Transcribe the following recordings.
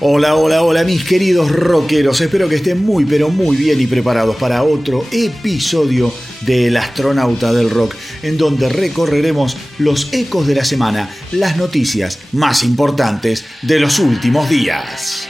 Hola, hola, hola mis queridos rockeros, espero que estén muy pero muy bien y preparados para otro episodio del astronauta del rock, en donde recorreremos los ecos de la semana, las noticias más importantes de los últimos días.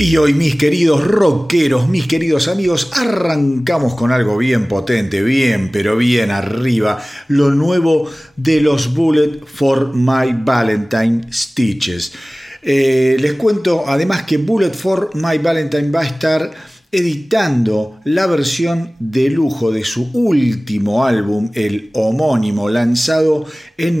Hoy, mis queridos rockeros, mis queridos amigos, arrancamos con algo bien potente, bien, pero bien arriba. Lo nuevo de los Bullet for My Valentine Stitches. Eh, les cuento además que Bullet for My Valentine va a estar editando la versión de lujo de su último álbum, el homónimo, lanzado en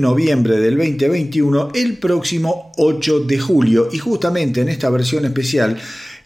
noviembre del 2021, el próximo 8 de julio. Y justamente en esta versión especial,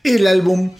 el álbum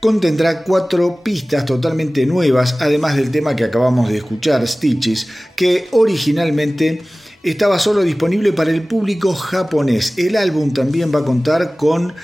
contendrá cuatro pistas totalmente nuevas, además del tema que acabamos de escuchar, Stitches, que originalmente estaba solo disponible para el público japonés. El álbum también va a contar con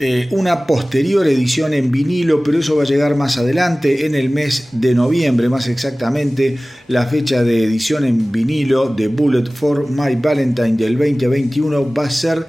eh, una posterior edición en vinilo, pero eso va a llegar más adelante, en el mes de noviembre, más exactamente la fecha de edición en vinilo de Bullet for My Valentine del 2021 va a ser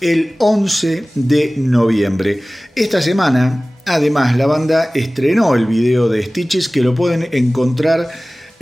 el 11 de noviembre. Esta semana, además, la banda estrenó el video de Stitches que lo pueden encontrar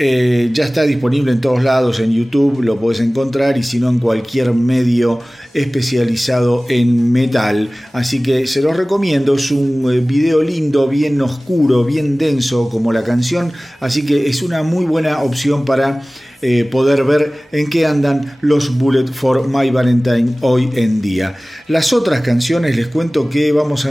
eh, ya está disponible en todos lados, en YouTube lo puedes encontrar y si no en cualquier medio especializado en metal. Así que se los recomiendo, es un eh, video lindo, bien oscuro, bien denso como la canción, así que es una muy buena opción para eh, poder ver en qué andan los Bullet for My Valentine hoy en día. Las otras canciones les cuento que vamos a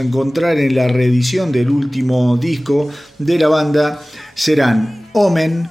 encontrar en la reedición del último disco de la banda serán Omen,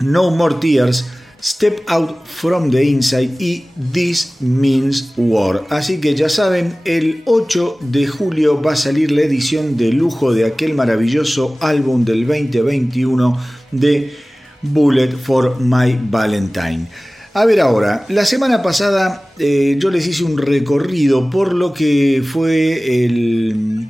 no More Tears, Step Out from the Inside y This Means War. Así que ya saben, el 8 de julio va a salir la edición de lujo de aquel maravilloso álbum del 2021 de Bullet for My Valentine. A ver ahora, la semana pasada eh, yo les hice un recorrido por lo que fue el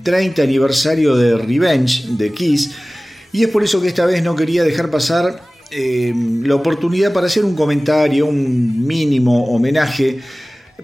30 aniversario de Revenge de Kiss y es por eso que esta vez no quería dejar pasar Em, la oportunidad para hacer un comentario, un mínimo homenaje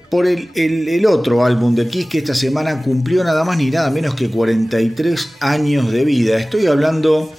por el, otro álbum de Kiss que esta semana cumplió nada más ni nada menos que 43 años de vida. Estoy hablando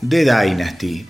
de Dynasty,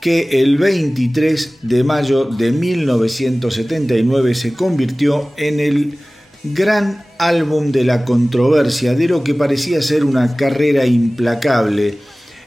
que el 23 de mayo de 1979 se convirtió en el gran álbum de la controversia de lo que parecía ser una carrera implacable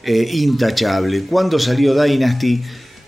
eh, intachable. Cuando salió Dynasty,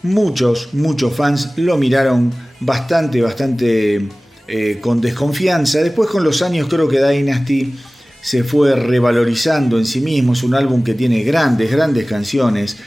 muchos, muchos fans lo miraron bastante, bastante eh, con desconfianza. Después con los años creo que Dynasty se fue revalorizando en sí mismo. Es un álbum que tiene grandes, grandes canciones.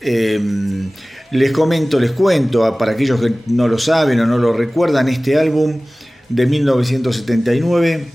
Em, les comento, les cuento, para aquellos que no lo saben o no lo recuerdan, este álbum de 1979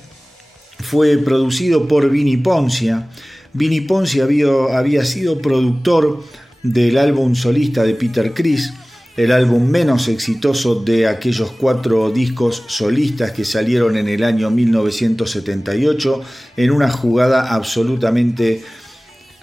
fue producido por Vini Poncia. Vini Ponzi había, sido productor del álbum solista de Peter Criss, el álbum menos exitoso de aquellos cuatro discos solistas que salieron en el año 1978 en una jugada absolutamente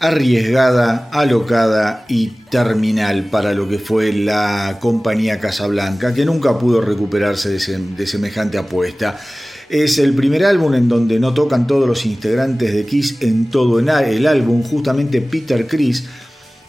arriesgada, alocada y terminal para lo que fue la compañía Casablanca, que nunca pudo recuperarse de semejante apuesta. Es el primer álbum en donde no tocan todos los integrantes de Kiss en todo el álbum, justamente Peter Criss,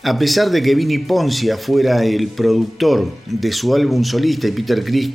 a pesar de que Vinny Poncia fuera el productor de su álbum solista y Peter Criss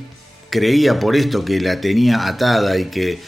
creía por esto que la tenía atada y que,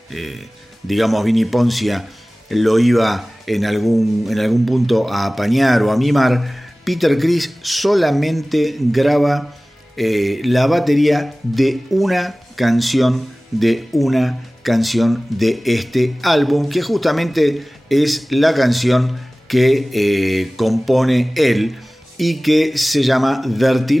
eh, digamos, Vinny Poncia lo iba en algún, en algún punto a apañar o a mimar, Peter Criss solamente graba eh, la batería de una canción de una canción de este álbum, que justamente es la canción que eh, compone él y que se llama Dirty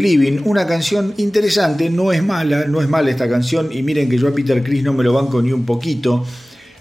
Living, una canción interesante, no es mala, no es mala esta canción y miren que yo a Peter Chris no me lo banco ni un poquito.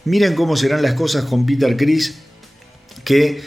Miren cómo serán las cosas con Peter Chris que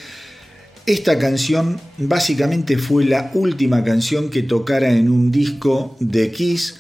esta canción básicamente fue la última canción que tocara en un disco de Kiss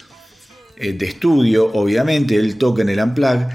eh, de estudio, obviamente, él toca en el Unplugged.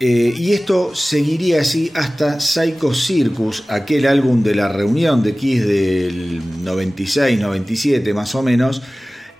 Eh, y esto seguiría así hasta Psycho Circus, aquel álbum de la reunión de Kiss del 96-97 más o menos,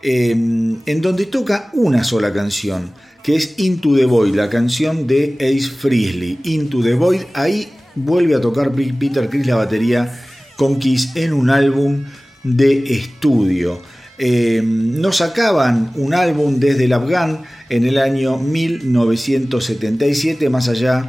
em, en donde toca una sola canción, que es Into the Void, la canción de Ace Frehley. Into the Void, ahí vuelve a tocar Peter Chris la batería con Kiss en un álbum de estudio. Eh, no sacaban un álbum desde el Afghan en el año 1977, más allá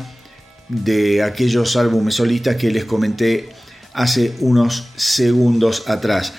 de aquellos álbumes solistas que les comenté hace unos segundos atrás.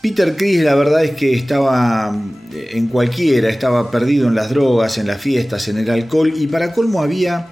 Peter Chris la verdad es que estaba en cualquiera, estaba perdido en las drogas, en las fiestas, en el alcohol y para colmo había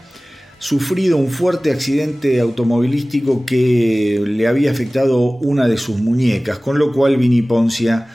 sufrido un fuerte accidente automovilístico que le había afectado una de sus muñecas, con lo cual Vini Poncia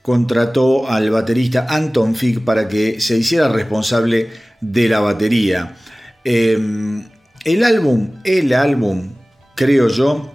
contrató al baterista Anton Fick para que se hiciera responsable de la batería. Em, el álbum, el álbum, creo yo,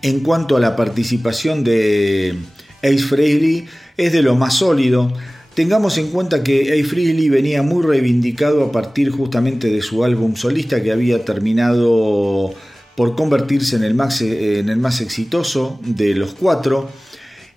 en cuanto a la participación de Ace Frehley, es de lo más sólido. Tengamos en cuenta que Ace Frehley venía muy reivindicado a partir justamente de su álbum solista que había terminado por convertirse en el más, en el más exitoso de los cuatro.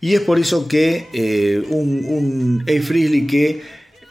Y es por eso que eh, un, A. Que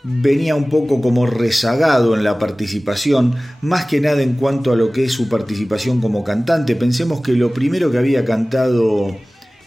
venía un poco como rezagado en la participación, más que nada en cuanto a lo que es su participación como cantante. Pensemos que lo primero que había cantado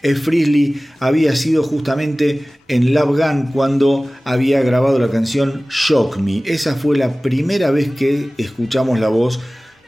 E. Frizzly había sido justamente en Love Gun cuando había grabado la canción Shock Me. Esa fue la primera vez que escuchamos la voz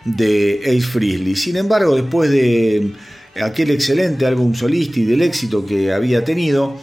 de Ace Frehley. Sin embargo, después de aquel excelente álbum solista y del éxito que había tenido,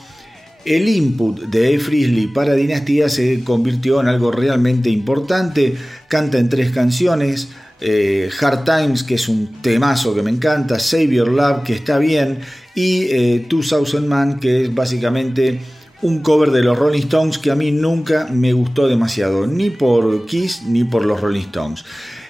el input de A. Frizzly para Dinastía se convirtió en algo realmente importante. Canta en tres canciones. Eh, Hard Times, que es un temazo que me encanta, Savior Love, que está bien, y eh, 2000 Man, que es básicamente un cover de los Rolling Stones que a mí nunca me gustó demasiado, ni por Kiss ni por los Rolling Stones.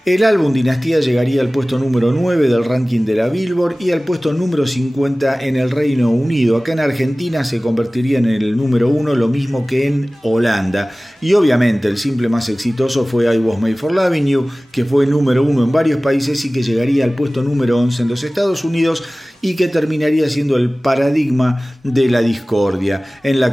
El álbum Dinastía llegaría al puesto número 9 del ranking de la Billboard y al puesto número 50 en el Reino Unido. Acá en Argentina se convertiría en el número 1, lo mismo que en Holanda. Y obviamente el simple más exitoso fue I Was Made for Loving You, que fue número 1 en varios países y que llegaría al puesto número 11 en los Estados Unidos y que terminaría siendo el paradigma de la discordia en la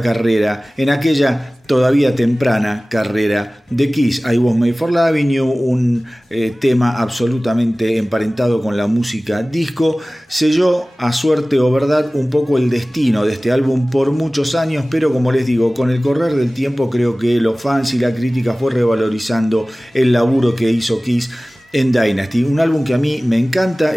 carrera, en aquella todavía temprana carrera de Kiss. I Was Made for Loving un eh, tema absolutamente emparentado con la música disco, selló a suerte o verdad un poco el destino de este álbum por muchos años, pero como les digo, con el correr del tiempo creo que los fans y la crítica fue revalorizando el laburo que hizo Kiss en Dynasty. Un álbum que a mí me encanta,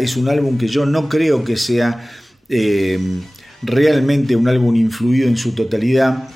es un álbum que yo no creo que sea eh, realmente un álbum influido en su totalidad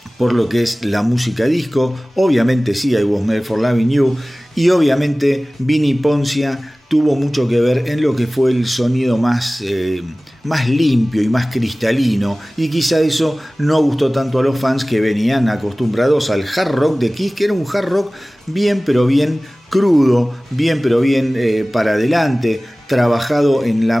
por lo que es la música disco. Obviamente sí, I Was Made for Loving You. Y obviamente Vinny Poncia tuvo mucho que ver en lo que fue el sonido más, eh, más limpio y más cristalino. Y quizá eso no gustó tanto a los fans que venían acostumbrados al hard rock de Kiss, que era un hard rock bien pero bien crudo, bien pero bien eh, para adelante, trabajado en la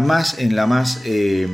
más, en la más eh,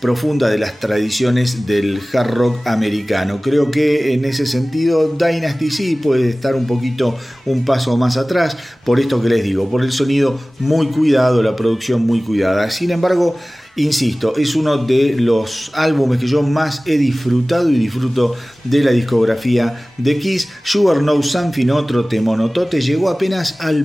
profunda de las tradiciones del hard rock americano. Creo que en ese sentido Dynasty sí puede estar un poquito un paso más atrás, por esto que les digo, por el sonido muy cuidado, la producción muy cuidada. Sin embargo, Insisto, es uno de los álbumes que yo más he disfrutado y disfruto de la discografía de Kiss. Sugar No Something, otro temonotote, llegó apenas al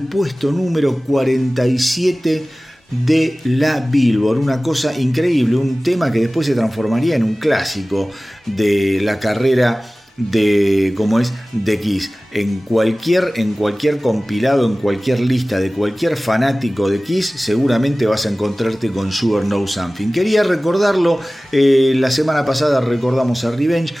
puesto número 47 de la Billboard. Una cosa increíble, un tema que después se transformaría en un clásico de la carrera de como es de Kiss. En cualquier, en cualquier compilado, en cualquier lista de cualquier fanático de Kiss, seguramente vas a encontrarte con Sugar No Something. Quería recordarlo, eh, la semana pasada recordamos a Revenge,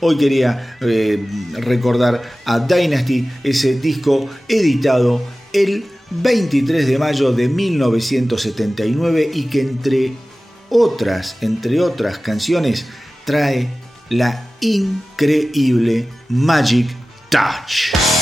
hoy quería eh, recordar a Dynasty, ese disco editado el 23 de mayo de 1979 y que entre otras, entre otras canciones, trae la increíble Magic Touch.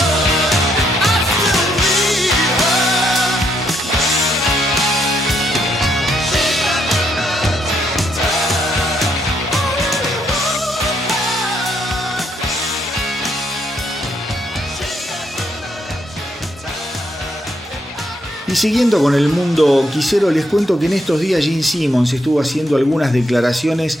Siguiendo con el mundo quisero, les cuento que en estos días Gene Simmons estuvo haciendo algunas declaraciones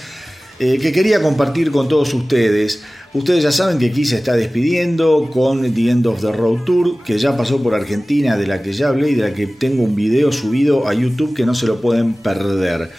eh, que quería compartir con todos ustedes. Ustedes ya saben que Kiss se está despidiendo con The End of the Road Tour, que ya pasó por Argentina, de la que ya hablé y de la que tengo un video subido a YouTube que no se lo pueden perder.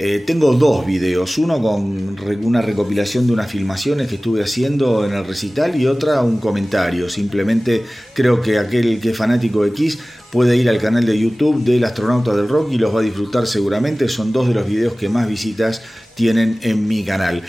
Eh, tengo dos videos, uno con una recopilación de unas filmaciones que estuve haciendo en el recital y otra un comentario. Simplemente creo que aquel que es fanático de Kiss puede ir al canal de YouTube del astronauta del rock y los va a disfrutar seguramente. Son dos de los videos que más visitas tienen en mi canal.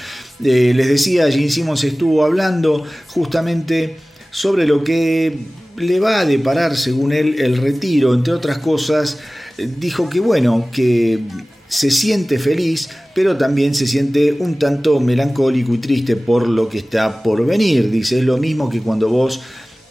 Eh, les decía, Gene Simmons estuvo hablando justamente sobre lo que le va a deparar, según él, el retiro. Entre otras cosas, dijo que bueno, que se siente feliz, pero también se siente un tanto melancólico y triste por lo que está por venir. Dice, es lo mismo que cuando vos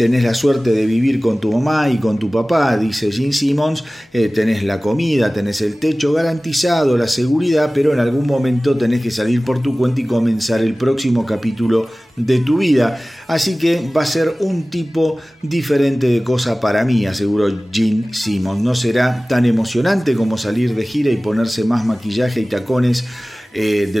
tenés la suerte de vivir con tu mamá y con tu papá, dice Gene Simmons, eh, tenés la comida, tenés el techo garantizado, la seguridad, pero en algún momento tenés que salir por tu cuenta y comenzar el próximo capítulo de tu vida. Así que va a ser un tipo diferente de cosa para mí, aseguró Gene Simmons. No será tan emocionante como salir de gira y ponerse más maquillaje y tacones eh, de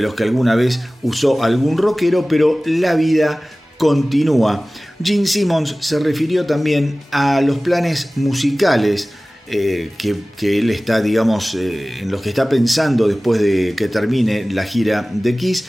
los que alguna vez usó algún rockero, pero la vida continúa. Gene Simmons se refirió también a los planes musicales eh, que, él está, digamos, eh, en los que está pensando después de que termine la gira de Kiss.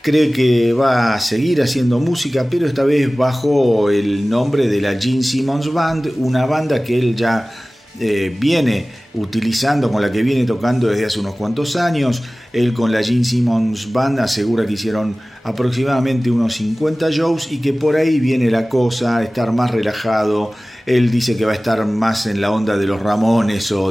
Cree que va a seguir haciendo música, pero esta vez bajo el nombre de la Gene Simmons Band, una banda que él ya eh, viene utilizando, con la que viene tocando desde hace unos cuantos años. Él con la Gene Simmons Band asegura que hicieron aproximadamente unos 50 shows y que por ahí viene la cosa, estar más relajado. Él dice que va a estar más en la onda de los Ramones o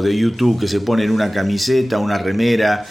de YouTube, que se ponen una camiseta, una remera.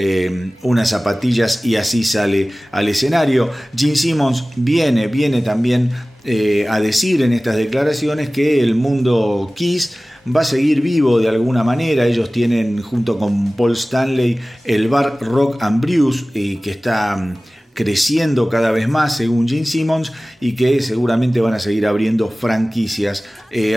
Eh, unas zapatillas y así sale al escenario. Gene Simmons viene, viene también eh, a decir en estas declaraciones que el mundo Kiss va a seguir vivo de alguna manera. Ellos tienen junto con Paul Stanley el bar Rock and Brews que está mm, creciendo cada vez más según Gene Simmons y que seguramente van a seguir abriendo franquicias eh,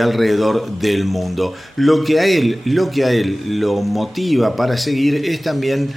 alrededor del mundo. Lo que a él, lo que a él lo motiva para seguir es también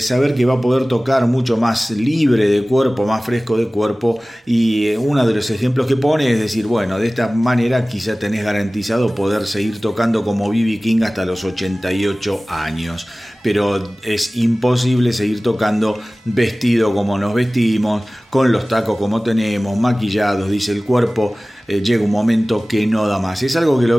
saber que va a poder tocar mucho más libre de cuerpo, más fresco de cuerpo. Y eh, uno de los ejemplos que pone es decir, bueno, de esta manera quizá tenés garantizado poder seguir tocando como BB King hasta los 88 años, pero es imposible seguir tocando vestido como nos vestimos, con los tacos como tenemos, maquillados, dice el cuerpo eh, llega un momento que no da más. Es algo que lo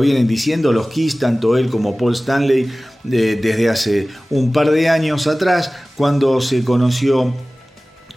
vienen diciendo los Kiss, tanto él como Paul Stanley, desde hace un par de años atrás, cuando se conoció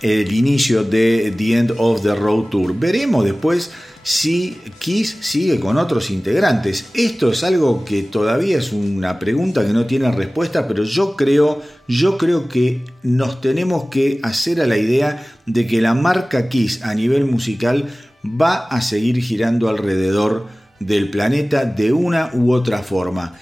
el inicio de The End of the Road Tour. Veremos después si Kiss sigue con otros integrantes. Esto es algo que todavía es una pregunta que no tiene respuesta, pero yo creo, yo creo que nos tenemos que hacer a la idea de que la marca Kiss a nivel musical va a seguir girando alrededor del planeta de una u otra forma.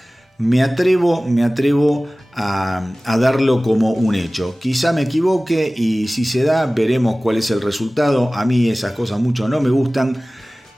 Me atrevo, me atrevo a, darlo como un hecho. Quizá me equivoque y si se da veremos cuál es el resultado. A mí esas cosas mucho no me gustan,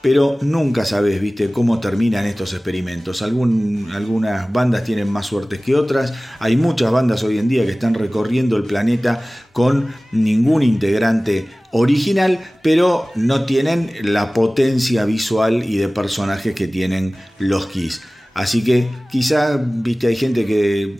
pero nunca sabes, viste, cómo terminan estos experimentos. algunas bandas tienen más suerte que otras. Hay muchas bandas hoy en día que están recorriendo el planeta con ningún integrante original, pero no tienen la potencia visual y de personajes que tienen los Kiss. Así que quizá, viste, hay gente que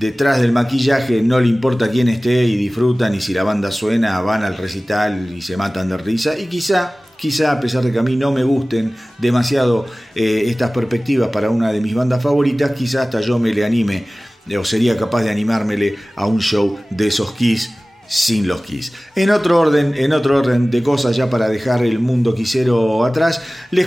detrás del maquillaje no le importa quién esté y disfrutan y si la banda suena van al recital y se matan de risa y quizá Quizá a pesar de que a mí no me gusten demasiado eh, estas perspectivas para una de mis bandas favoritas, quizá hasta yo me le anime eh, o sería capaz de animármele a un show de esos Kiss sin los Kiss. En otro orden, en otro orden de cosas ya para dejar el mundo quisero atrás, les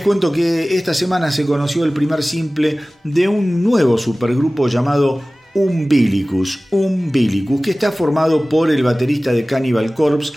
cuento que esta semana se conoció el primer simple de un nuevo supergrupo llamado Umbilicus, Umbilicus, que está formado por el baterista de Cannibal Corpse,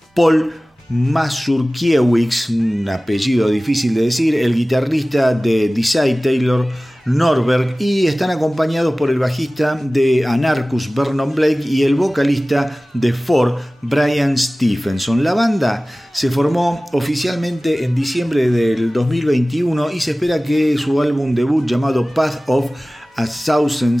Paul Mazurkiewicz, un apellido difícil de decir, el guitarrista de Desai Taylor Norberg y están acompañados por el bajista de Anarchus Vernon Blake y el vocalista de Ford Brian Stephenson. La banda se formó oficialmente en diciembre del 2021 y se espera que su álbum debut llamado Path of A Thousand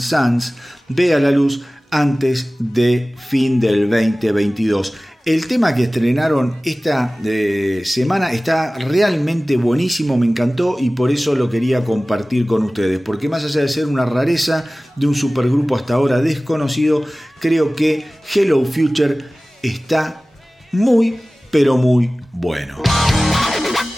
Suns vea la luz antes de fin del 2022. El tema que estrenaron esta eh, semana está realmente buenísimo, me encantó y por eso lo quería compartir con ustedes, porque más allá de ser una rareza de un supergrupo hasta ahora desconocido, creo que Hello Future está muy, pero muy bueno.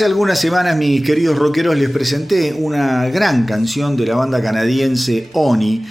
Hace algunas semanas, mis queridos rockeros, les presenté una gran canción de la banda canadiense Oni,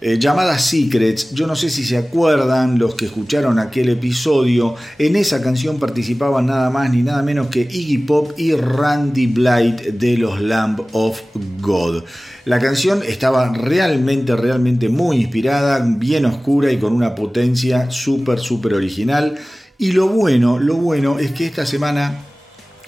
eh, llamada Secrets. Yo no sé si se acuerdan los que escucharon aquel episodio. En esa canción participaban nada más ni nada menos que Iggy Pop y Randy Blight de los Lamb of God. La canción estaba realmente, realmente muy inspirada, bien oscura y con una potencia súper, súper original. Y lo bueno, lo bueno es que esta semana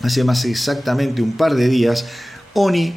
hace más exactamente un par de días, Oni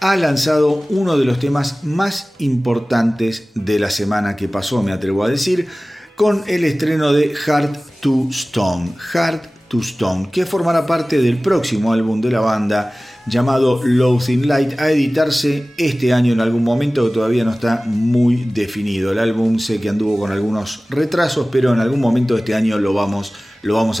ha lanzado uno de los temas más importantes de la semana que pasó, me atrevo a decir, con el estreno de Heart to Stone. Heart to Stone, que formará parte del próximo álbum de la banda llamado Loathing Light a editarse este año en algún momento que todavía no está muy definido. El álbum sé que anduvo con algunos retrasos, pero en algún momento de este año lo vamos, lo vamos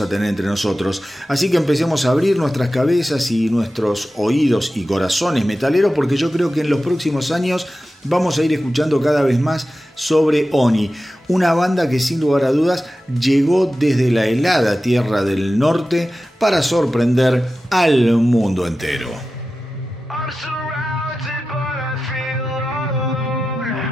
a tener entre nosotros. Así que empecemos a abrir nuestras cabezas y nuestros oídos y corazones metaleros porque yo creo que en los próximos años vamos a ir escuchando cada vez más sobre Oni, una banda que sin lugar a dudas llegó desde la helada tierra del norte para sorprender al mundo entero.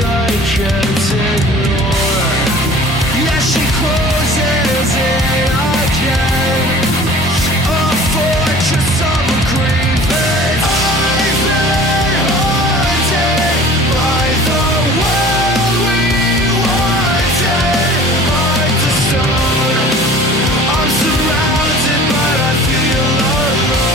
Y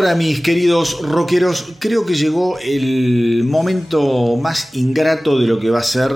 ahora mis queridos rockeros, creo que llegó el momento más ingrato de lo que va a ser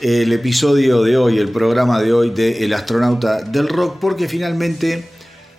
el episodio de hoy, el programa de hoy de El astronauta del rock, porque finalmente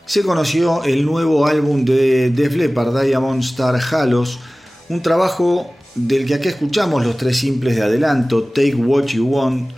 se conoció el nuevo álbum de Def Leppard, Diamond Star Halos, un trabajo del que aquí escuchamos los tres simples de adelanto, Take What You Want,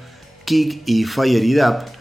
Kick y Fire It Up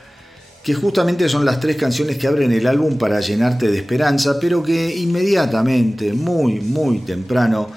que justamente son las tres canciones que abren el álbum para llenarte de esperanza, pero que inmediatamente, muy, muy temprano,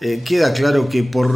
eh, queda claro que por,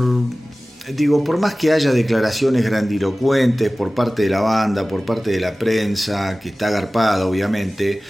digo, por más que haya declaraciones grandilocuentes por parte de la banda, por parte de la prensa, que está agarpada obviamente,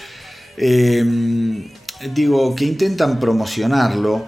em, digo, que intentan promocionarlo,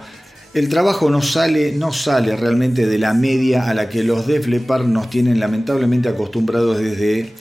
el trabajo no sale, no sale realmente de la media a la que los Def Leppard nos tienen lamentablemente acostumbrados desde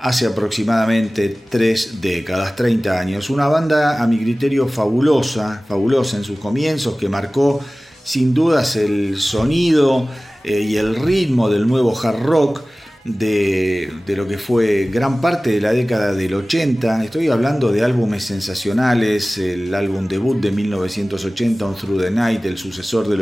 hace aproximadamente tres décadas, 30 años. Una banda a mi criterio fabulosa, fabulosa en sus comienzos, que marcó sin dudas el sonido eh, y el ritmo del nuevo hard rock, de, lo que fue gran parte de la década del 80. Estoy hablando de álbumes sensacionales, el álbum debut de 1980, On Through the Night, el sucesor del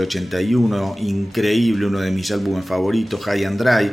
81, increíble, uno de mis álbumes favoritos, High and Dry.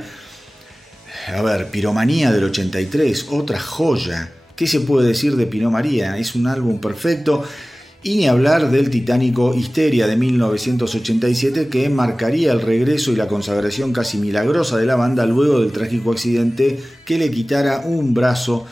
A ver, Piromanía del 83, otra joya. ¿Qué se puede decir de Piromanía? Es un álbum perfecto y ni hablar del titánico Histeria de 1987 que marcaría el regreso y la consagración casi milagrosa de la banda luego del trágico accidente que le quitara un brazo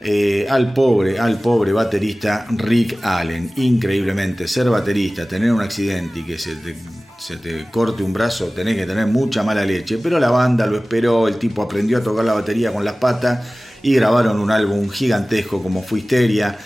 eh, al pobre, al pobre baterista Rick Allen. Increíblemente, ser baterista, tener un accidente y que se te, se te corte un brazo, tenés que tener mucha mala leche. Pero la banda lo esperó, el tipo aprendió a tocar la batería con las patas y grabaron un álbum gigantesco como fue Histeria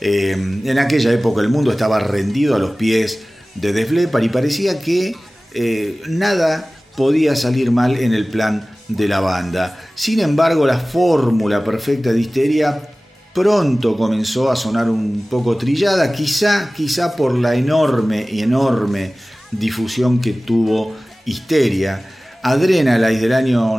eh, en aquella época el mundo estaba rendido a los pies de Def Leppard y parecía que eh, nada podía salir mal en el plan de la banda. Sin embargo, la fórmula perfecta de Histeria pronto comenzó a sonar un poco trillada, quizá, quizá por la enorme y enorme difusión que tuvo Histeria. Adrenaline del año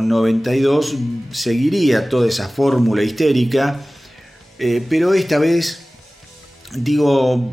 92 seguiría toda esa fórmula histérica, eh, pero esta vez digo,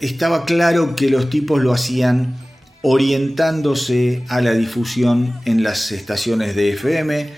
estaba claro que los tipos lo hacían orientándose a la difusión en las estaciones de FM,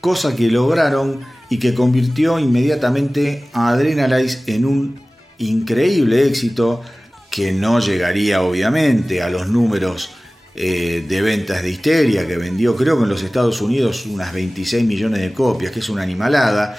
cosa que lograron y que convirtió inmediatamente a Adrenalize en un increíble éxito que no llegaría obviamente a los números eh, de ventas de Histeria, que vendió creo que en los Estados Unidos unas 26 millones de copias, que es una animalada,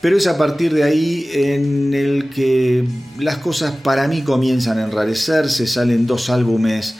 pero es a partir de ahí en el que las cosas para mí comienzan a enrarecerse, salen dos álbumes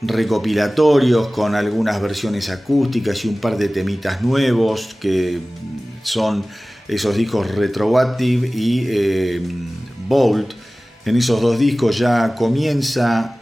recopilatorios con algunas versiones acústicas y un par de temitas nuevos que son esos discos Retroactive y eh, Bolt. En esos dos discos ya comienza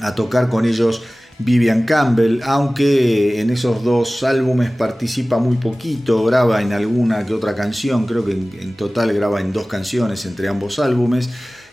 a tocar con ellos Vivian Campbell, aunque en esos dos álbumes participa muy poquito, graba en alguna que otra canción, creo que en, total graba en dos canciones entre ambos álbumes,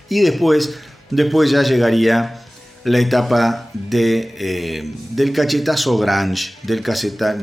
y después, después ya llegaría la etapa eh, del cachetazo grunge, del,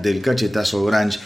del cachetazo grunge,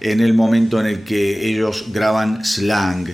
en el momento en el que ellos graban Slang.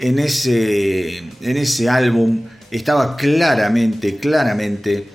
En ese, en ese álbum estaba claramente, claramente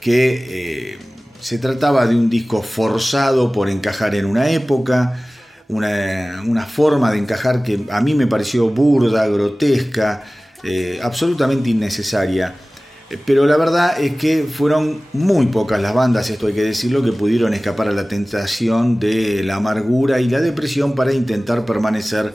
que... Eh, se trataba de un disco forzado por encajar en una época, una, forma de encajar que a mí me pareció burda, grotesca, eh, absolutamente innecesaria. Pero la verdad es que fueron muy pocas las bandas, esto hay que decirlo, que pudieron escapar a la tentación de la amargura y la depresión para intentar permanecer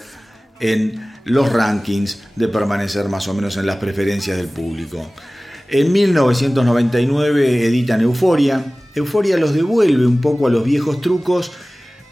en los rankings, de permanecer más o menos en las preferencias del público. En 1999 editan Euforia, Euforia los devuelve un poco a los viejos trucos,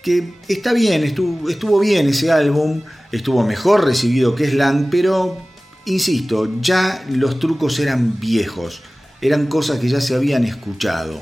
que está bien, estuvo, bien ese álbum, estuvo mejor recibido que Slang, pero, insisto, ya los trucos eran viejos, eran cosas que ya se habían escuchado.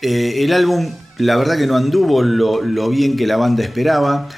Eh, el álbum, la verdad que no anduvo lo bien que la banda esperaba,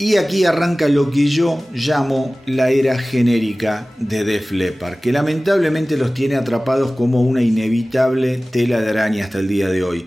y aquí arranca lo que yo llamo la era genérica de Def Leppard, que lamentablemente los tiene atrapados como una inevitable tela de araña hasta el día de hoy.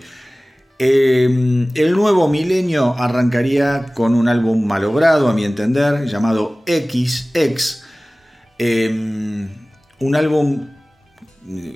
Em, el nuevo milenio arrancaría con un álbum malogrado, a mi entender, llamado XX. Em, un álbum,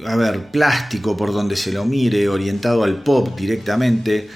a ver, plástico por donde se lo mire, orientado al pop directamente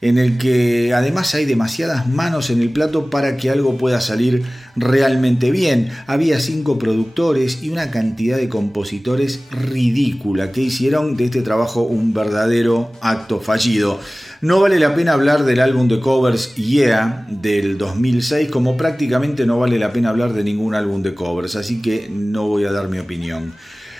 en el que además hay demasiadas manos en el plato para que algo pueda salir realmente bien. Había cinco productores y una cantidad de compositores ridícula que hicieron de este trabajo un verdadero acto fallido. No vale la pena hablar del álbum de covers Yeah del 2006 como prácticamente no vale la pena hablar de ningún álbum de covers, así que no voy a dar mi opinión.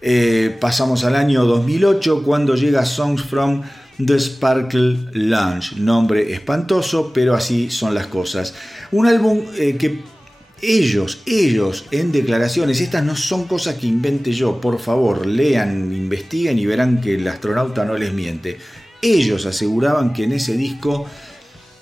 Eh, pasamos al año 2008 cuando llega Songs from The Sparkle Lounge. Nombre espantoso, pero así son las cosas. Un álbum eh, que ellos, ellos en declaraciones, estas no son cosas que invente yo, por favor, lean, investiguen y verán que el astronauta no les miente. Ellos aseguraban que en ese disco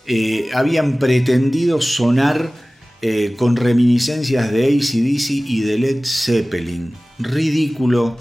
eh, habían pretendido sonar eh, con reminiscencias de ACDC y de Led Zeppelin. Ridículo,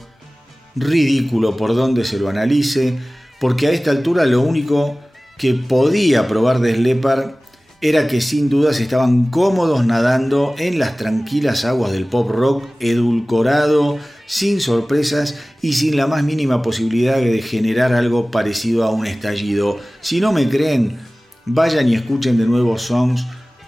ridículo por donde se lo analice porque a esta altura lo único que podía probar de Slepar era que sin dudas estaban cómodos nadando en las tranquilas aguas del pop rock, edulcorado, sin sorpresas y sin la más mínima posibilidad de generar algo parecido a un estallido. Si no me creen, vayan y escuchen de nuevo Songs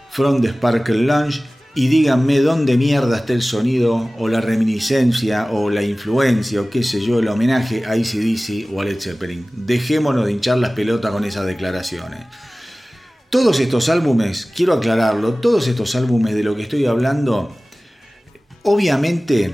from the Sparkle Lounge y díganme dónde mierda está el sonido o la reminiscencia o la influencia o qué sé yo, el homenaje a ACDC o a Led Zeppelin. Dejémonos de hinchar las pelotas con esas declaraciones. Todos estos álbumes, quiero aclararlo, todos estos álbumes de lo que estoy hablando, obviamente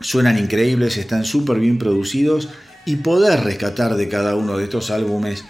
suenan increíbles, están súper bien producidos y poder rescatar de cada uno de estos álbumes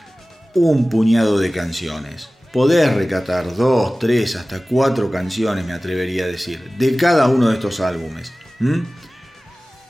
un puñado de canciones poder recatar dos, tres, hasta cuatro canciones, me atrevería a decir, de cada uno de estos álbumes.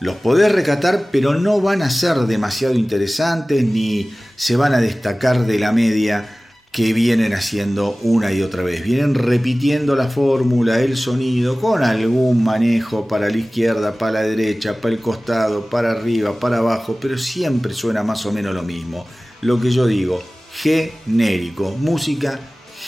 Los podés recatar, pero no van a ser demasiado interesantes ni se van a destacar de la media que vienen haciendo una y otra vez. Vienen repitiendo la fórmula, el sonido, con algún manejo para la izquierda, para la derecha, para el costado, para arriba, para abajo, pero siempre suena más o menos lo mismo. Lo que yo digo, genérico, música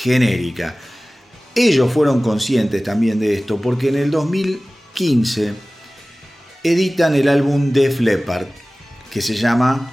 genérica. Ellos fueron conscientes también de esto porque en el 2015 editan el álbum Def Leppard, que se llama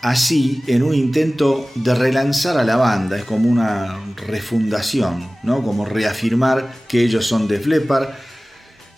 así en un intento de relanzar a la banda, es como una refundación, ¿no? como reafirmar que ellos son Def Leppard.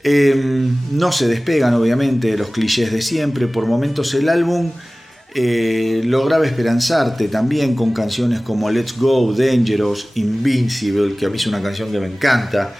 Em, no se despegan obviamente de los clichés de siempre, por momentos el álbum eh, lograba esperanzarte también con canciones como Let's Go, Dangerous, Invincible, que a mí es una canción que me encanta.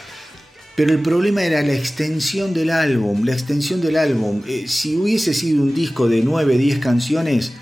Pero el problema era la extensión del álbum, la extensión del álbum. Eh, si hubiese sido un disco de 9, 10 canciones,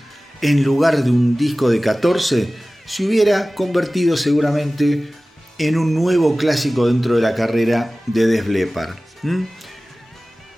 en lugar de un disco de 14, se hubiera convertido seguramente en un nuevo clásico dentro de la carrera de Def Leppard.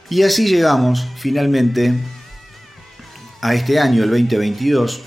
Y así llegamos finalmente a este año, el 2022,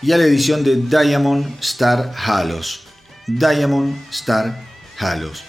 y a la edición de Diamond Star Halos. Diamond Star Halos.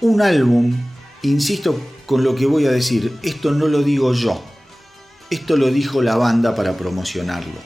Un álbum, insisto con lo que voy a decir, esto no lo digo yo, esto lo dijo la banda para promocionarlo.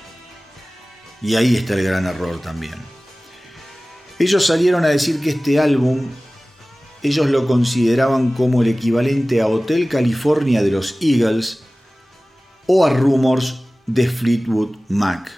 Y ahí está el gran error también. Ellos salieron a decir que este álbum ellos lo consideraban como el equivalente a Hotel California de los Eagles o a Rumors de Fleetwood Mac.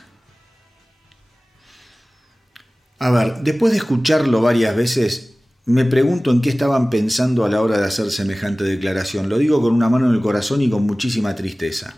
A ver, después de escucharlo varias veces, me pregunto en qué estaban pensando a la hora de hacer semejante declaración. Lo digo con una mano en el corazón y con muchísima tristeza.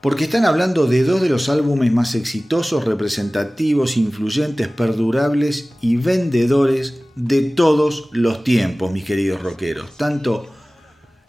Porque están hablando de dos de los álbumes más exitosos, representativos, influyentes, perdurables y vendedores de todos los tiempos, mis queridos rockeros. Tanto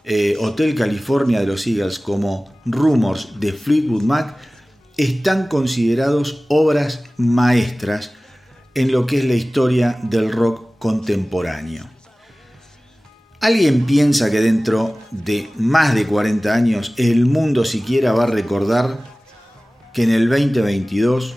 eh, Hotel California de los Eagles como Rumors de Fleetwood Mac están considerados obras maestras en lo que es la historia del rock contemporáneo. ¿Alguien piensa que dentro de más de 40 años el mundo siquiera va a recordar que en el 2022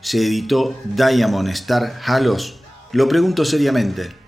se editó Diamond Star Halos? Lo pregunto seriamente.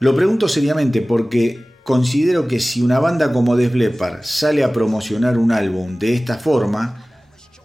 Lo pregunto seriamente porque considero que si una banda como Def Leppard sale a promocionar un álbum de esta forma,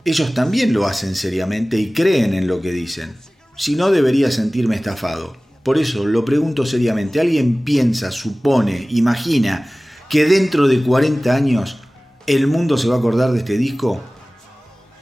ellos también lo hacen seriamente y creen en lo que dicen. Si no, debería sentirme estafado. Por eso lo pregunto seriamente. ¿Alguien piensa, supone, imagina que dentro de 40 años el mundo se va a acordar de este disco?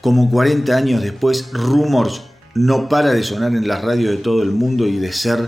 Como 40 años después, Rumors no para de sonar en las radios de todo el mundo y de ser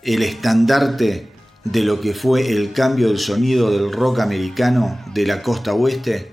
el estandarte de lo que fue el cambio del sonido del rock americano de la costa oeste?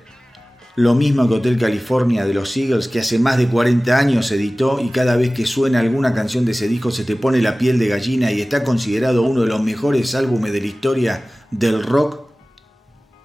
Lo mismo que Hotel California de los Eagles, que hace más de 40 años editó y cada vez que suena alguna canción de ese disco se te pone la piel de gallina y está considerado uno de los mejores álbumes de la historia del rock.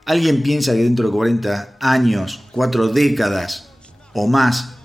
¿Alguien piensa que dentro de 40 años, cuatro décadas o más,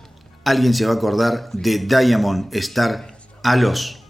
alguien se va a acordar de Diamond Star Alos?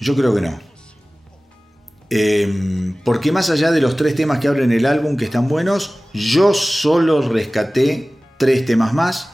Yo creo que no. Em, porque más allá de los tres temas que abren el álbum que están buenos, yo solo rescaté tres temas más.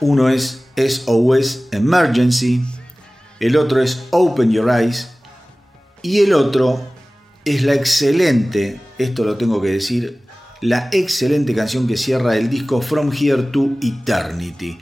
Uno es SOS Emergency, el otro es Open Your Eyes y el otro es la excelente, esto lo tengo que decir, la excelente canción que cierra el disco From Here to Eternity.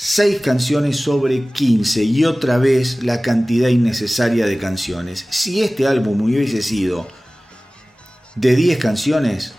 Seis canciones sobre 15 y otra vez la cantidad innecesaria de canciones. Si este álbum hubiese sido de 10 canciones,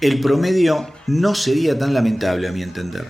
el promedio no sería tan lamentable a mi entender.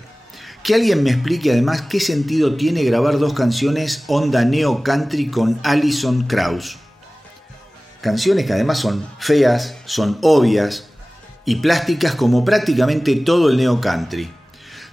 Que alguien me explique además qué sentido tiene grabar dos canciones onda neo country con Alison Krauss. Canciones que además son feas, son obvias y plásticas como prácticamente todo el neo country.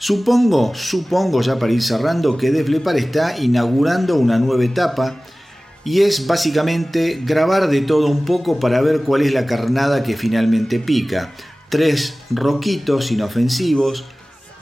Supongo, supongo ya para ir cerrando que Def Leppard está inaugurando una nueva etapa y es básicamente grabar de todo un poco para ver cuál es la carnada que finalmente pica. Tres roquitos inofensivos,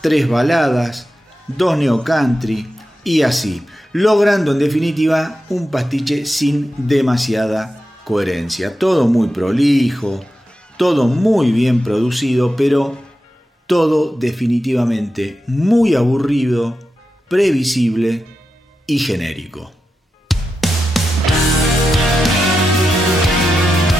tres baladas, dos neo country y así, logrando en definitiva un pastiche sin demasiada coherencia. Todo muy prolijo, todo muy bien producido, pero todo definitivamente muy aburrido, previsible y genérico.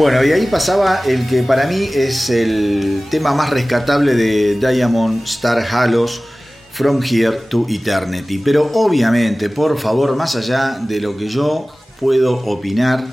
Bueno, y ahí pasaba el que para mí es el tema más rescatable de Diamond Star Halos, From Here to Eternity. Pero obviamente, por favor, más allá de lo que yo puedo opinar,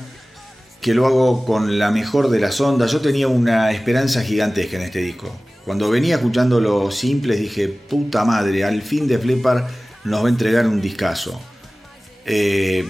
que lo hago con la mejor de las ondas, yo tenía una esperanza gigantesca en este disco. Cuando venía escuchando los simples dije, puta madre, al fin de Flippar nos va a entregar un discazo. Eh,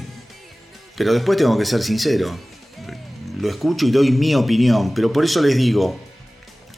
pero después tengo que ser sincero. Lo escucho y doy mi opinión. Pero por eso les digo,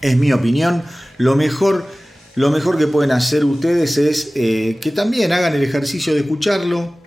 es mi opinión. Lo mejor, lo mejor que pueden hacer ustedes es eh, que también hagan el ejercicio de escucharlo,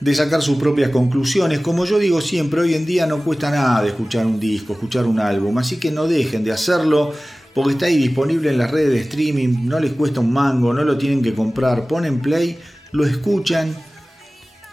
de sacar sus propias conclusiones. Como yo digo siempre, hoy en día no cuesta nada escuchar un disco, escuchar un álbum. Así que no dejen de hacerlo porque está ahí disponible en las redes de streaming. No les cuesta un mango, no lo tienen que comprar. Ponen play, lo escuchan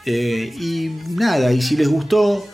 eh, y nada, y si les gustó,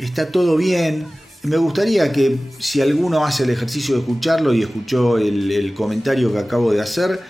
está todo bien. Me gustaría que si alguno hace el ejercicio de escucharlo y escuchó el, comentario que acabo de hacer,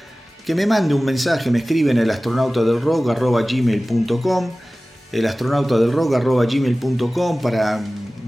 que me mande un mensaje, me escribe en el astronauta del gmail.com, el astronauta del para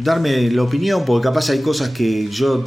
darme la opinión, porque capaz hay cosas que yo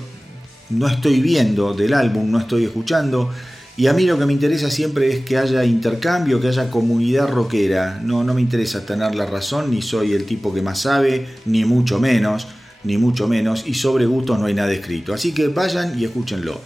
no estoy viendo del álbum, no estoy escuchando y a mí lo que me interesa siempre es que haya intercambio, que haya comunidad rockera. No, no me interesa tener la razón, ni soy el tipo que más sabe, ni mucho menos, ni mucho menos. Y sobre gustos no hay nada escrito. Así que vayan y escúchenlo.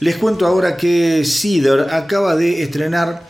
Les cuento ahora que Cedar acaba de estrenar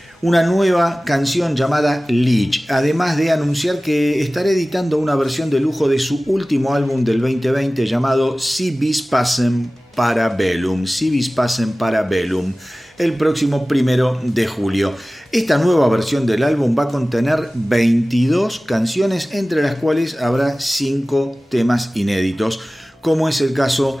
una nueva canción llamada Leech, además de anunciar que estará editando una versión de lujo de su último álbum del 2020 llamado Civis Passem Parabellum. Civis Passem Parabellum el próximo primero de julio. Esta nueva versión del álbum va a contener 22 canciones, entre las cuales habrá 5 temas inéditos, como es el caso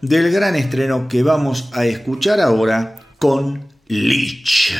del gran estreno que vamos a escuchar ahora con Leech.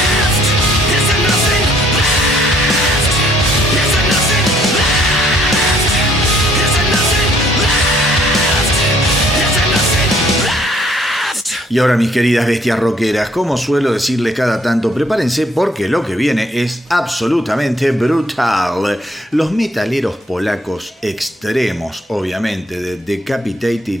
Y ahora mis queridas bestias rockeras, como suelo decirles cada tanto, prepárense porque lo que viene es absolutamente brutal. Los metaleros polacos extremos, obviamente, de Decapitated,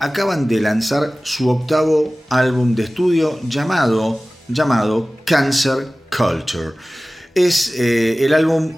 acaban de lanzar su octavo álbum de estudio llamado, llamado Cancer Culture. Es eh, el álbum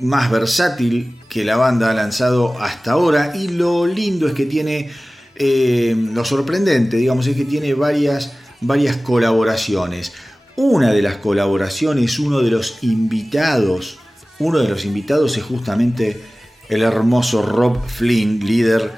más versátil que la banda ha lanzado hasta ahora y lo lindo es que tiene eh, lo sorprendente, digamos, es que tiene varias, varias colaboraciones. Una de las colaboraciones, uno de los invitados, uno de los invitados es justamente el hermoso Rob Flynn, líder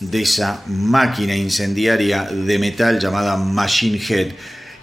de esa máquina incendiaria de metal llamada Machine Head.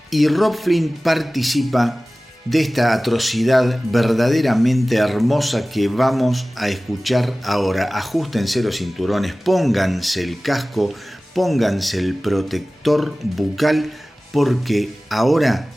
Y Rob Flynn participa de esta atrocidad verdaderamente hermosa que vamos a escuchar ahora. Ajustense los cinturones, pónganse el casco, pónganse el protector bucal, porque ahora,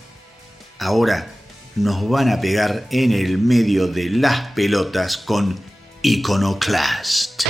ahora nos van a pegar en el medio de las pelotas con Iconoclast.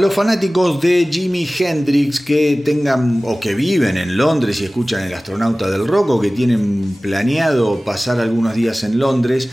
Los fanáticos de Jimi Hendrix que tengan o que viven en Londres y escuchan El astronauta del rock o que tienen planeado pasar algunos días en Londres,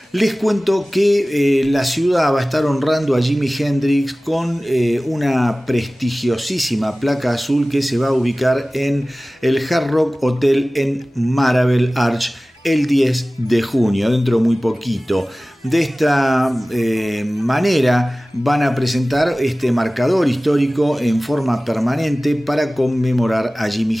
les cuento que eh, la ciudad va a estar honrando a Jimi Hendrix con eh, una prestigiosísima placa azul que se va a ubicar en el Hard Rock Hotel en Marable Arch el 10 de junio, dentro muy poquito. De esta eh, manera van a presentar este marcador histórico en forma permanente para conmemorar a Jimi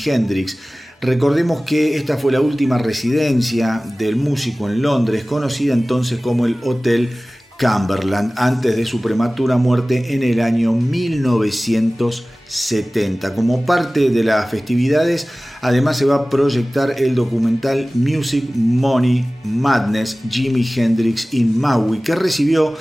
Hendrix. Recordemos que esta fue la última residencia del músico en Londres, conocida entonces como el Hotel Cumberland, antes de su prematura muerte en el año 1970. Como parte de las festividades, además se va a proyectar el documental Music Money Madness Jimi Hendrix in Maui, que recibió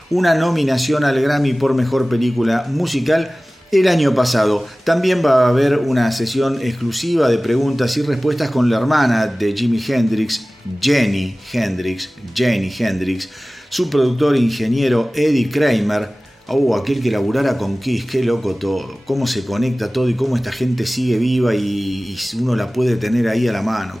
una nominación al Grammy por Mejor Película Musical el año pasado. También va a haber una sesión exclusiva de preguntas y respuestas con la hermana de Jimi Hendrix, Jenny Hendrix, Jenny Hendrix su productor e ingeniero Eddie Kramer, oh, aquel que laburara con Kiss, qué loco todo, cómo se conecta todo y cómo esta gente sigue viva y, uno la puede tener ahí a la mano,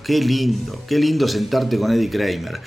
qué lindo, qué lindo sentarte con Eddie Kramer.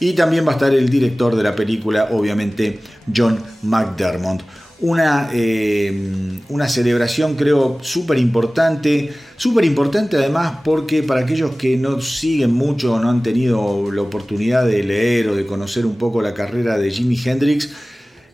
Y también va a estar el director de la película, obviamente John McDermott una, eh, una celebración creo súper importante, súper importante además porque para aquellos que no siguen mucho no han tenido la oportunidad de leer o de conocer un poco la carrera de Jimi Hendrix,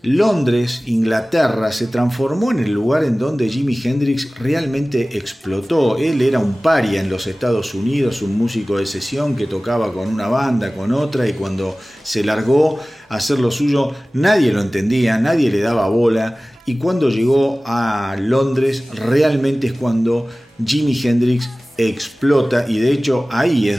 Londres, Inglaterra, se transformó en el lugar en donde Jimi Hendrix realmente explotó. Él era un paria en los Estados Unidos, un músico de sesión que tocaba con una banda, con otra, y cuando se largó a hacer lo suyo, nadie lo entendía, nadie le daba bola. Y cuando llegó a Londres, realmente es cuando Jimi Hendrix explota, y de hecho ahí es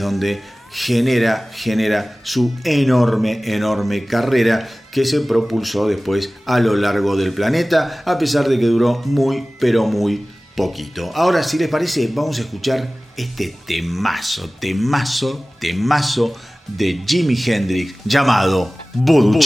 donde genera, genera su enorme, enorme carrera que se propulsó después a lo largo del planeta, a pesar de que duró muy, pero muy poquito. Ahora, si les parece, vamos a escuchar este temazo, temazo, temazo de Jimi Hendrix llamado Voodoo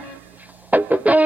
Bye.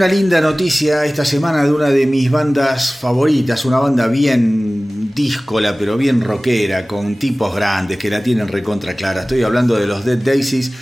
Una linda noticia esta semana de una de mis bandas favoritas, una banda bien díscola, pero bien rockera, con tipos grandes que la tienen recontra clara. Estoy hablando de los Dead Daisies,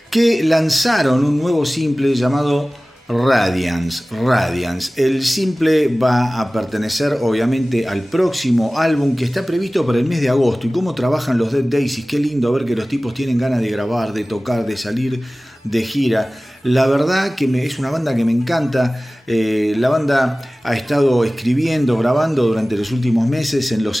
que lanzaron un nuevo simple llamado Radiance. Radiance. El simple va a pertenecer obviamente al próximo álbum que está previsto para el mes de agosto. Y cómo trabajan los Dead Daisies, qué lindo ver que los tipos tienen ganas de grabar, de tocar, de salir de gira. La verdad que me, es una banda que me encanta. Eh, la banda ha estado escribiendo, grabando durante los últimos meses en los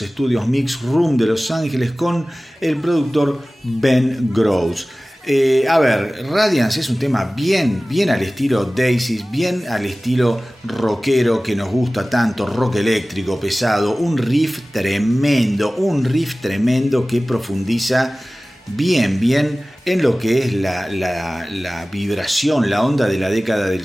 estudios Mix Room de Los Ángeles con el productor Ben Gross. Eh, a ver, Radiance es un tema bien, bien al estilo Daisies, bien al estilo rockero que nos gusta tanto, rock eléctrico, pesado, un riff tremendo, un riff tremendo que profundiza bien, bien en lo que es la, vibración, la onda de la década del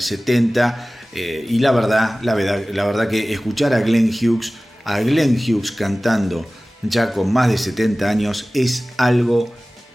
70. Eh, y la verdad, la verdad, la verdad que escuchar a Glenn Hughes, a Glenn Hughes cantando ya con más de 70 años es algo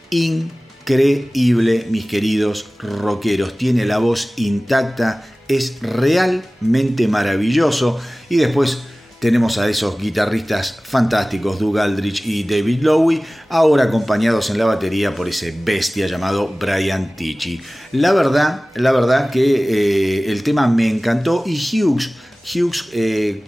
increíble, mis queridos rockeros. Tiene la voz intacta, es realmente maravilloso. Y después tenemos a esos guitarristas fantásticos, Doug Aldrich y David Lowe, ahora acompañados en la batería por ese bestia llamado Brian Tichy. La verdad, la verdad que eh, el tema me encantó y Hughes Hughes, eh,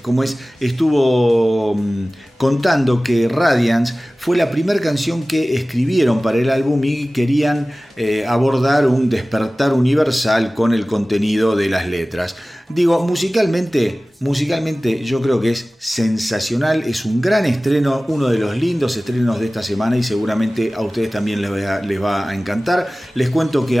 como es, estuvo mm, contando que Radiance fue la primera canción que escribieron para el álbum y querían eh, abordar un despertar universal con el contenido de las letras. Digo, musicalmente, musicalmente yo creo que es sensacional, es un gran estreno, uno de los lindos estrenos de esta semana y seguramente a ustedes también les va, les va a encantar. Les cuento que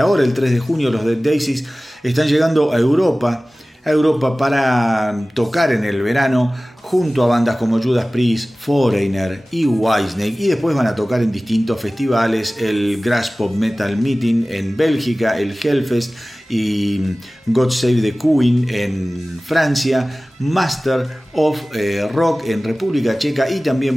ahora, el 3 de junio, los Dead Daisies están llegando a Europa Europa para tocar en el verano junto a bandas como Judas Priest, Foreigner y Whitesnake y después van a tocar en distintos festivales, el Grass Pop Metal Meeting en Bélgica, el Hellfest y God Save the Queen en Francia, Master of eh, Rock en República Checa y también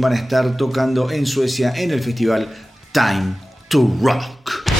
van a estar tocando en Suecia en el festival Time to Rock.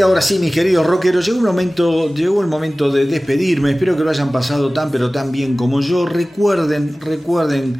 Y ahora sí, mis queridos rockeros, llegó, un momento, llegó el momento de despedirme. Espero que lo hayan pasado tan pero tan bien como yo. Recuerden, recuerden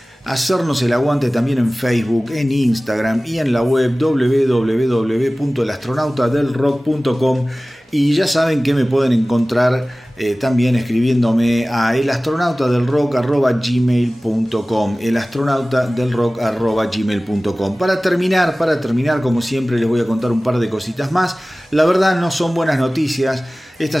hacernos el aguante también en Facebook, en Instagram y en la web www.elastronautadelrock.com. Y ya saben que me pueden encontrar eh, también escribiéndome a elastronautadelrock.gmail.com elastronautadelrock.gmail.com Para terminar, para terminar, como siempre les voy a contar un par de cositas más. La verdad no son buenas noticias. Esta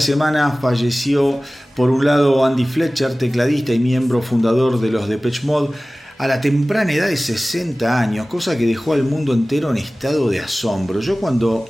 semana falleció por un lado Andy Fletcher, tecladista y miembro fundador de los Depeche Mode, a la temprana edad de 60 años, cosa que dejó al mundo entero en estado de asombro. Yo cuando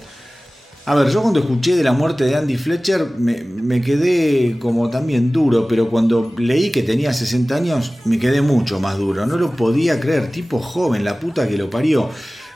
a ver, yo cuando escuché de la muerte de Andy Fletcher me, quedé como también duro, pero cuando leí que tenía 60 años me quedé mucho más duro. No lo podía creer, tipo joven, la puta que lo parió.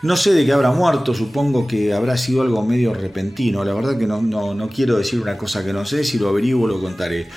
No sé de qué habrá muerto, supongo que habrá sido algo medio repentino. La verdad que no, no, quiero decir una cosa que no sé, si lo averiguo lo contaré.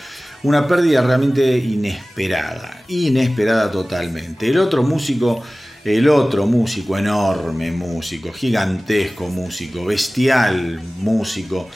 Una pérdida realmente inesperada, inesperada totalmente. El otro músico el otro músico, enorme músico, gigantesco músico, bestial músico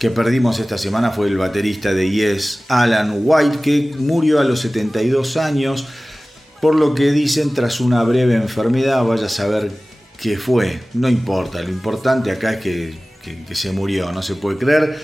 que perdimos esta semana fue el baterista de Yes, Alan White, que murió a los 72 años, por lo que dicen tras una breve enfermedad, vaya a saber qué fue, no importa, lo importante acá es que, se murió, no se puede creer.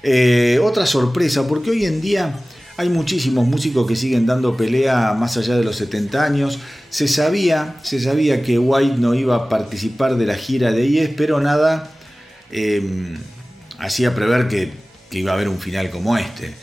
Eh, otra sorpresa, porque hoy en día hay muchísimos músicos que siguen dando pelea más allá de los 70 años. Se sabía, se sabía que White no iba a participar de la gira de Yes, pero nada em, hacía prever que, iba a haber un final como este.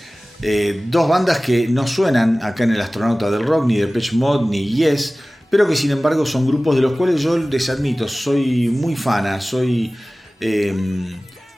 Eh, dos bandas que no suenan acá en el Astronauta del Rock, ni Depeche Mode, ni Yes, pero que sin embargo son grupos de los cuales yo les admito, soy muy fana, soy em,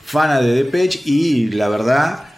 fana de Depeche y la verdad...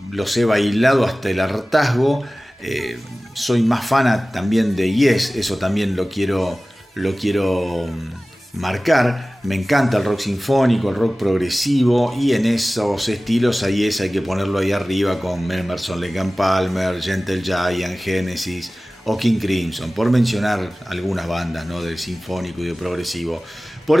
Los he bailado hasta el hartazgo. Eh, soy más fana también de Yes, eso también lo quiero, lo quiero mm, marcar. Me encanta el rock sinfónico, el rock progresivo y en esos estilos a Yes hay que ponerlo ahí arriba con Emerson, Lake Palmer, Gentle Giant, Genesis o King Crimson, por mencionar algunas bandas ¿no? del sinfónico y del progresivo. Por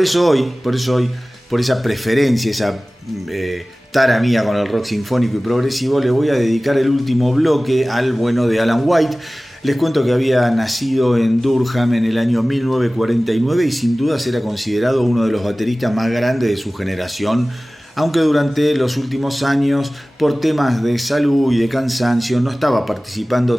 eso hoy, por eso hoy, por esa preferencia, esa mm, eh, tara mía con el rock sinfónico y progresivo, le voy a dedicar el último bloque al bueno de Alan White. Les cuento que había nacido en Durham en el año 1949 y sin duda será considerado uno de los bateristas más grandes de su generación, aunque durante los últimos años, por temas de salud y de cansancio, no estaba participando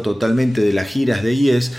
totalmente de las giras de Yes,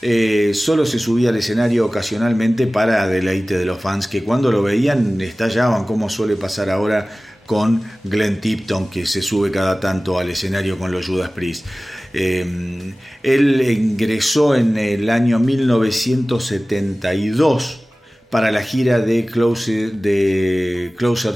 eh, solo se subía al escenario ocasionalmente para deleite de los fans que cuando lo veían estallaban, como suele pasar ahora con Glenn Tipton, que se sube cada tanto al escenario con los Judas Priest. Em, él ingresó en el año 1972 para la gira de Closer,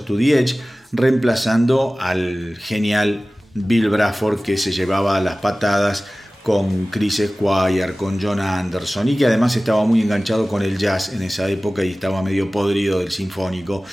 to the Edge, reemplazando al genial Bill Bradford que se llevaba las patadas con Chris Squire, con John Anderson y que además estaba muy enganchado con el jazz en esa época y estaba medio podrido del sinfónico.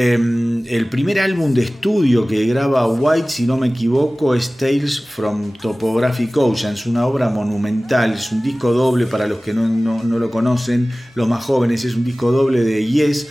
Em, el primer álbum de estudio que graba White, si no me equivoco, es Tales from Topographic Oceans, una obra monumental, es un disco doble para los que no, lo conocen, los más jóvenes, es un disco doble de Yes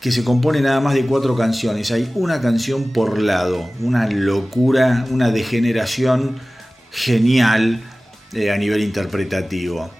que se compone nada más de cuatro canciones. Hay una canción por lado, una locura, una degeneración genial eh, a nivel interpretativo.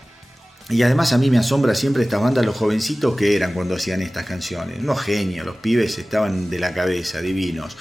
Y además a mí me asombra siempre estas bandas, los jovencitos que eran cuando hacían estas canciones. No genios, los pibes estaban de la cabeza, divinos.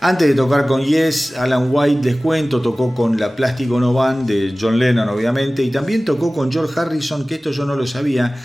Antes de tocar con Yes, Alan White, les cuento, tocó con la Plástico No Band de John Lennon, obviamente, y también tocó con George Harrison, que esto yo no lo sabía,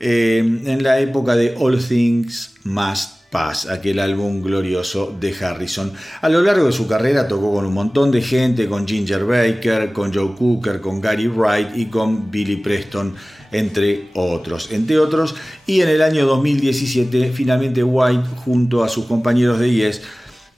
eh, en la época de All Things Must Paz, aquel álbum glorioso de Harrison. A lo largo de su carrera tocó con un montón de gente, con Ginger Baker, con Joe Cooker, con Gary Wright y con Billy Preston, entre otros, entre otros. Y en el año 2017, finalmente White, junto a sus compañeros de Yes,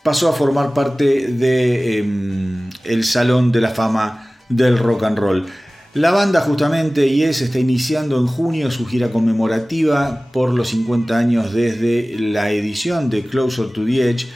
pasó a formar parte de em, el Salón de la Fama del Rock and Roll. La banda justamente Yes está iniciando en junio su gira conmemorativa por los 50 años desde la edición de Closer to the Edge.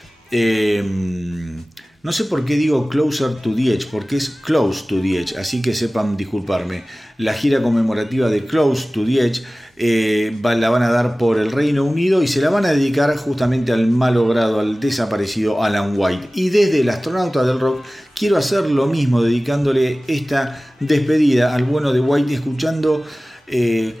Em, no sé por qué digo Closer to the Edge, porque es Close to the Edge, así que sepan disculparme. La gira conmemorativa de Close to the Edge eh, la van a dar por el Reino Unido y se la van a dedicar justamente al malogrado, al desaparecido Alan White. Y desde el astronauta del rock quiero hacer lo mismo, dedicándole esta despedida al bueno de White, escuchando eh,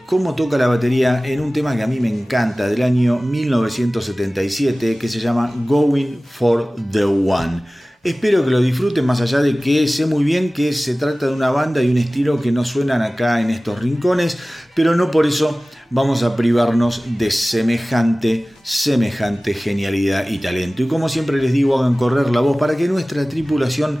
cómo toca la batería en un tema que a mí me encanta, del año 1977, que se llama Going for the One. Espero que lo disfruten más allá de que sé muy bien que se trata de una banda y un estilo que no suenan acá en estos rincones, pero no por eso vamos a privarnos de semejante, semejante genialidad y talento. Y como siempre les digo, hagan correr la voz para que nuestra tripulación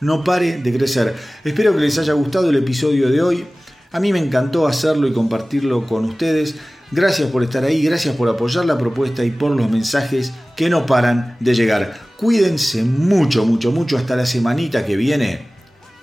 no pare de crecer. Espero que les haya gustado el episodio de hoy. A mí me encantó hacerlo y compartirlo con ustedes. Gracias por estar ahí, gracias por apoyar la propuesta y por los mensajes que no paran de llegar. Cuídense mucho, mucho, mucho hasta la semanita que viene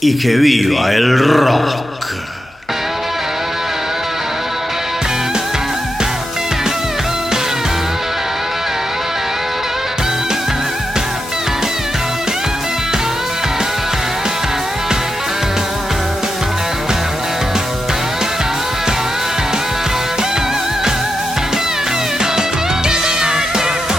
y que viva el rock.